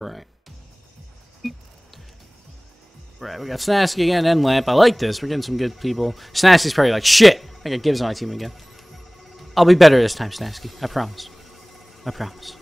Right. Right, we got Snasky again and Lamp. I like this. We're getting some good people. Snasky's probably like, shit! I got Gibbs on my team again. I'll be better this time, Snasky. I promise. I promise.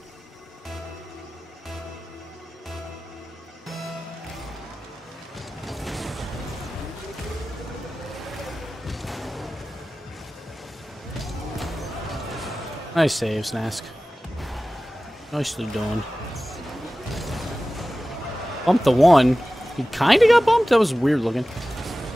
Nice save, Snask. Nicely done. Bumped the one. He kind of got bumped? That was weird looking.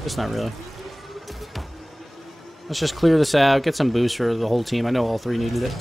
Just not really. Let's just clear this out, get some boost for the whole team. I know all three needed it.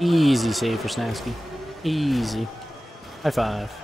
Easy save for Snasky. Easy. High five.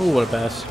Ooh, what a pass.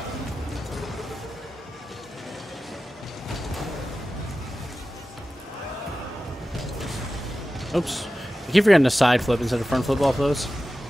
Oops. I keep forgetting to side flip instead of front flip off those.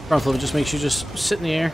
Front flip just makes you just sit in the air.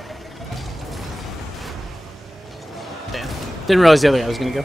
Damn. Didn't realize the other guy was gonna go.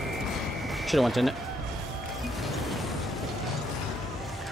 Should have went in it.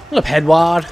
What up, Headwad?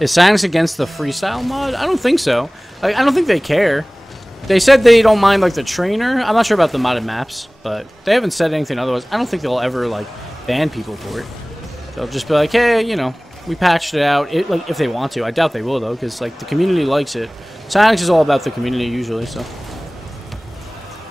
Is Psyonix against the freestyle mod? I don't think so. I, I don't think they care. They said they don't mind like the trainer. I'm not sure about the modded maps, but they haven't said anything otherwise. I don't think they'll ever like ban people for it. They'll just be like, hey, you know, we patched it out. It like if they want to. I doubt they will though, because like the community likes it. Psyonix is all about the community usually, so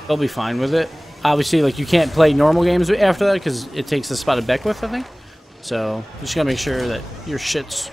they'll be fine with it. Obviously, like you can't play normal games after that because it takes the spot of Beckwith, I think. So just gotta make sure that your shit's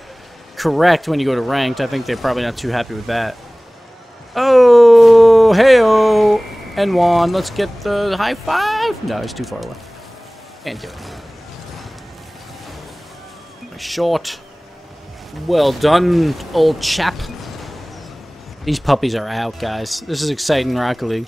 correct when you go to ranked. I think they're probably not too happy with that. Oh, heyo, and Juan, let's get the high five. No, he's too far away. Can't do it. Short. Well done, old chap. These puppies are out, guys. This is exciting Rocket League.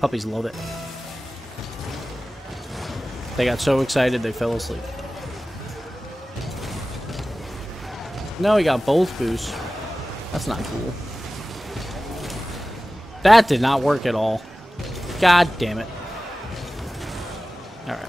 Puppies love it. They got so excited they fell asleep. No, he got both boosts. That's not cool. That did not work at all. God damn it. Alright.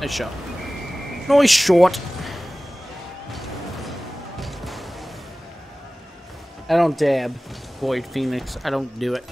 Nice shot. He's short. I don't dab, Void Phoenix. I don't do it.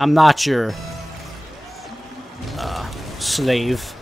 I'm not your uh, slave.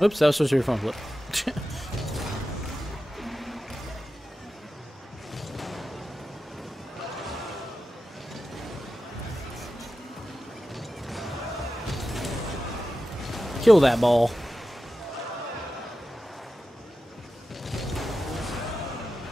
Oops, that was supposed to be a front flip. Kill that ball.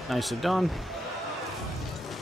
Nicely done.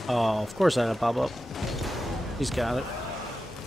Oh, of course I had a pop up. He's got it.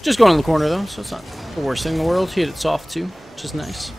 Just going in the corner though, so it's not the worst thing in the world. He hit it soft too, which is nice.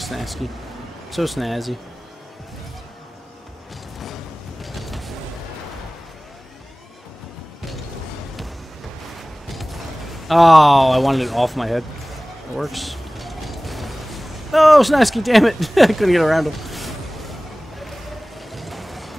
Snasky. So snazzy. Oh, I wanted it off my head. It works. No, Snasky, damn it. I couldn't get around him.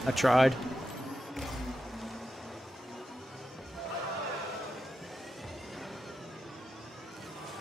I tried.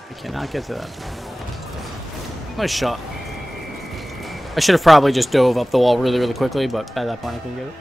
I cannot get to that. Nice shot. I should have probably just dove up the wall really, really quickly, but at that point I couldn't get it.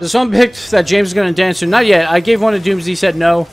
There's someone picked that James is going to dance to. Not yet. I gave one to Dooms. He said no.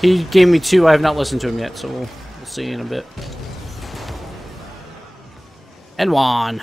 He gave me two. I have not listened to him yet, so we'll, we'll see in a bit. And Juan.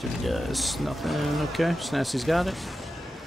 Dude does nothing. Okay, Snasky's got it.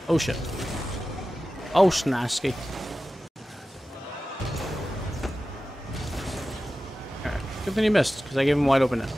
Oh shit. Oh Snasky. Alright, good thing you missed, because I gave him wide open net.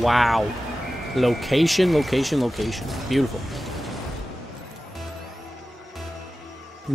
Wow. Location, location, location. Beautiful.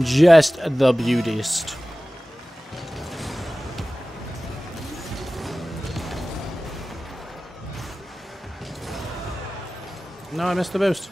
Just the beautiest. No, I missed the boost.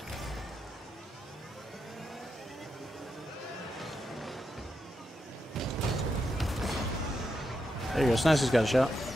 There you go. Snicer's got a shot.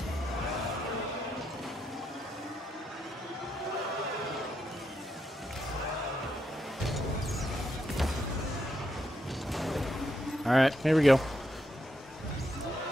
Alright, here we go.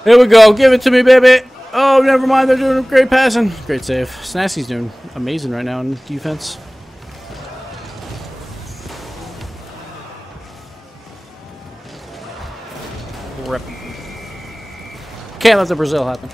Here we go. Give it to me, baby. Oh, never mind. They're doing a great passing. Great save. Snassy's doing amazing right now in defense. Rip. Can't let the Brazil happen.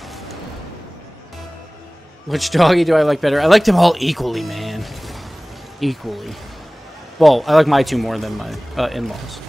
Which doggy do I like better? I like them all equally, man. Equally. Well, I like my two more than my uh, in-laws.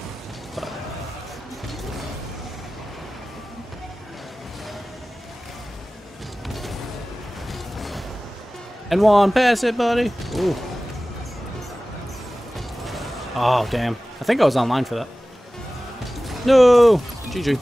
And one, pass it, buddy. Ooh. Oh, damn. I think I was online for that. No! GG.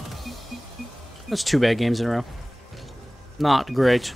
That's two bad games in a row. Not great.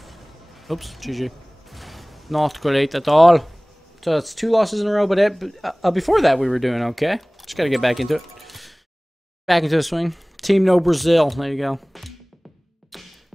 Oops, GG. Not great at all. So it's two losses in a row, but it, uh, before that we were doing okay. Just gotta get back into it. Back into the swing. Team No Brazil. There you go.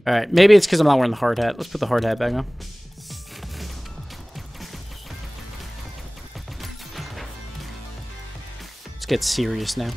Alright, maybe it's because I'm not wearing the hard hat. Let's put the hard hat back on. Let's get serious now.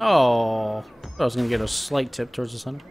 Oh, I was going to get a slight tip towards the center.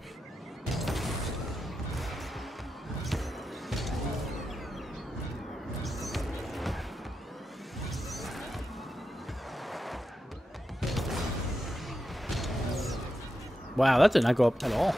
Wow, that did not go up at all.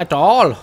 At all.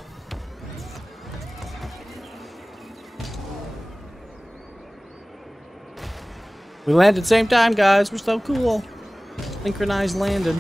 We landed same time, guys. We're so cool. Synchronized landing.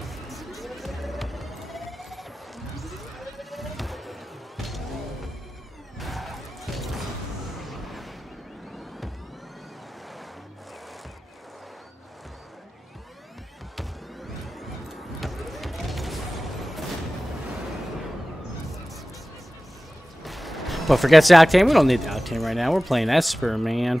But forgets the Octane. We don't need the Octane right now. We're playing Esper, man.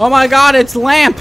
Oh my god, it's Lamp!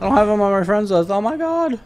I don't have him on my friends list. Oh my god.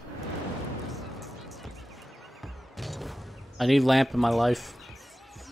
I need Lamp in my life.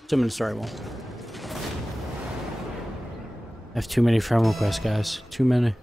Two minute story wall. I have too many friend requests, guys. Too many. I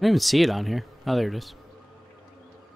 don't even see it on here. Oh, there it is.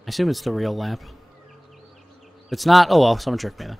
I assume it's the real lamp. If it's not, oh well, someone tricked me then.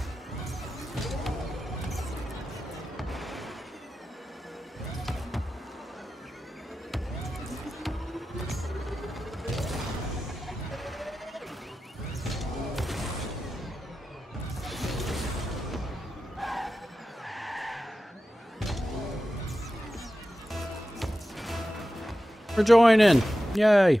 For joining. Yay.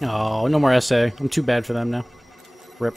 Oh, no more SA. I'm too bad for them now. Rip.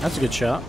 That's a good shot.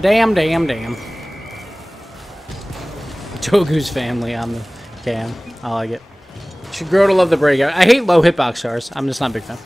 Damn, damn, damn. Togu's family on the cam. I like it. Should grow to love the breakout. I hate low hitbox stars. I'm just not a big fan.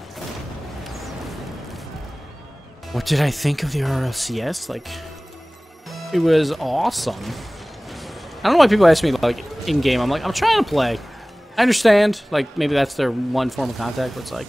What did I think of the RLCS? Like, it was awesome. I don't know why people ask me, like, in-game. I'm like, I'm trying to play. I understand, like, maybe that's their one form of contact, but it's like,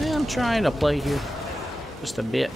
yeah, I'm trying to play here. Just a bit.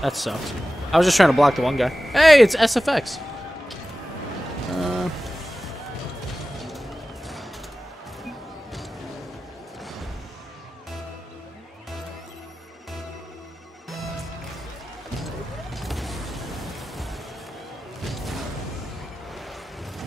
That sucked. I was just trying to block the one guy. Hey, it's SFX. Uh...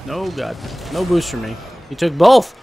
No, God. No boost for me. He took both.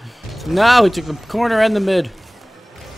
No, he took the corner and the mid.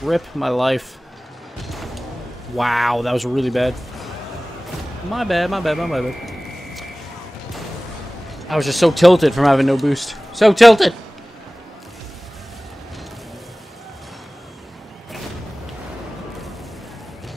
Rip my life. Wow, that was really bad. My bad, my bad, my bad. I was just so tilted from having no boost. So tilted!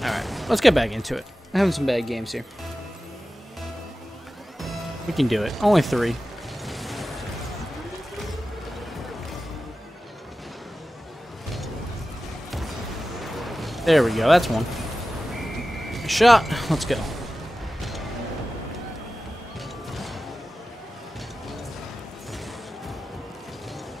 Alright, let's get back into it. I'm having some bad games here. We can do it. Only three. There we go, that's one. Shot. Let's go.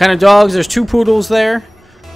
Kind of dogs? There's two poodles there.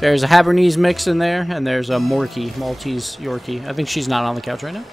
There's a Havanese mix in there, and there's a Morkie, Maltese Yorkie. I think she's not on the couch right now.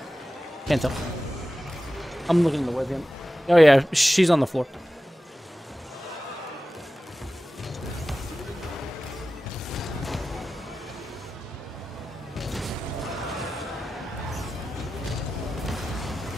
Can't tell. I'm looking at the webcam. Oh yeah, she's on the floor.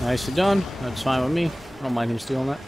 Nicely done. That's fine with me. I don't mind him stealing that.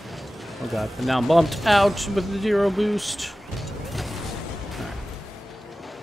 Oh god. But now I'm bumped out with the zero boost.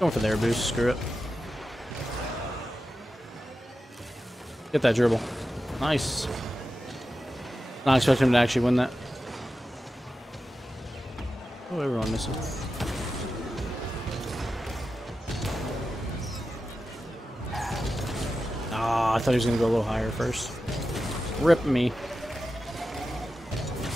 Going for their boost. Screw it. Get that dribble. Nice. Not expecting him to actually win that. Oh, everyone missing. Ah, I thought he was going to go a little higher first. Rip me.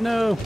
No.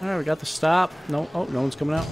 Alright, we got the stop. No, oh, no one's coming out.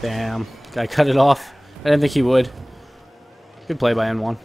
Damn. Guy cut it off. I didn't think he would. Good play by N1.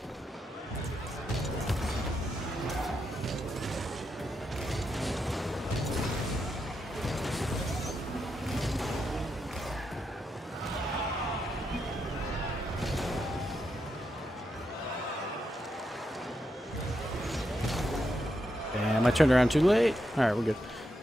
Damn, I turned around too late. Alright, we're good.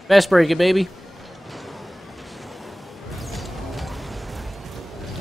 Fast break it, baby.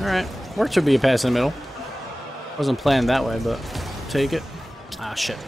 Alright. Worked to be a pass in the middle. Wasn't planned that way, but take it. Ah, shit.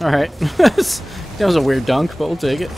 Alright. That was a weird dunk, but we'll take it.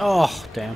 Oh, damn.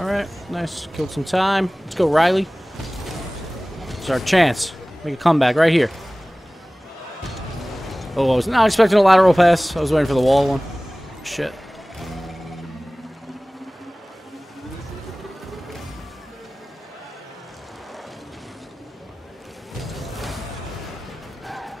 Alright, nice. Killed some time. Let's go, Riley. It's our chance. Make a comeback right here. Oh, I was not expecting a lateral pass. I was waiting for the wall one. Shit.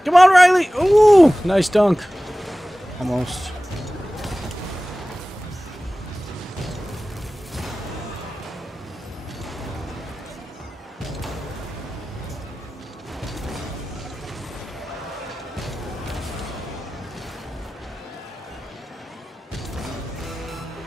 Come on, Riley! Ooh! Nice dunk. Almost.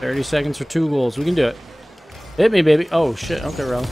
30 seconds for two goals. We can do it. Hit me, baby. Oh, shit. Okay, Ro.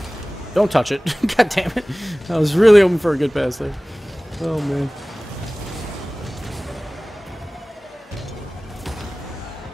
Don't touch it. God damn it. I was really hoping for a good pass there. Oh, man.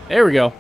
There we go.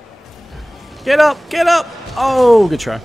Get up! Get up! Oh, good try.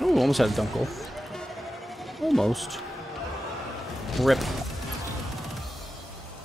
Ooh, almost had a dunk goal. Almost. Rip.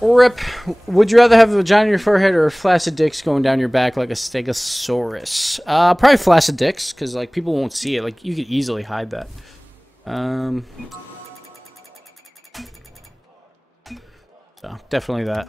Rip. Would you rather have a vagina on your forehead or flaccid dicks going down your back like a stegosaurus? Uh, probably flaccid dicks, because, like, people won't see it. Like, you could easily hide that. Um... So, definitely that.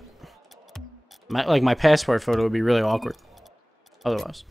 My, like, my passport photo would be really awkward. Otherwise.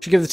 Should give the